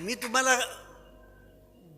मी तुम्हाला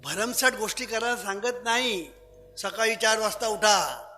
भरमसाठ गोष्टी करायला सांगत नाही. सकाळी चार वाजता उठा.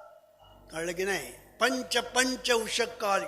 कळलं की नाही? पंच पंच उषक काळी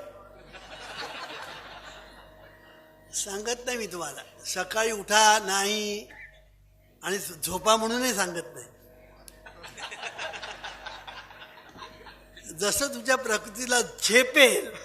सांगत नाही मी तुम्हाला. सकाळी उठा नाही. आणि झोपा म्हणूनही सांगत नाही. जसं तुझ्या प्रकृतीला झेपेल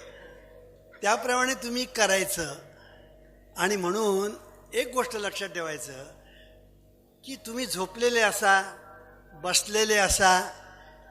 त्याप्रमाणे तुम्ही करायचं. आणि म्हणून एक गोष्ट लक्षात ठेवायचं की तुम्ही झोपलेले असा बसलेले असा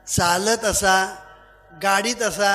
चालत असा गाडीत असा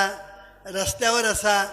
रस्त्यावर असा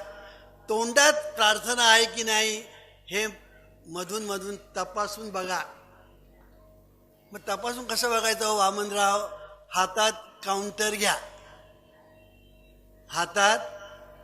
तोंडात प्रार्थना आहे की नाही हे मधून मधून तपासून बघा. मग तपासून कसं बघायचं? हो वामनराव हातात काउंटर घ्या. हातात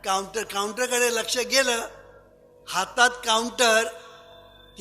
काउंटर काउंटरकडे लक्ष गेलं हातात काउंटर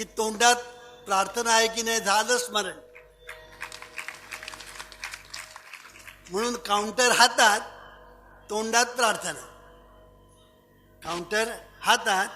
की तोंडात प्रार्थना आहे की नाही झालं स्मरण. म्हणून काउंटर हातात तोंडात प्रार्थना. काउंटर हातात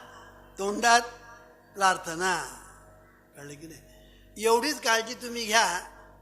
तोंडात प्रार्थना. कळलं की नाही? एवढीच काळजी तुम्ही घ्या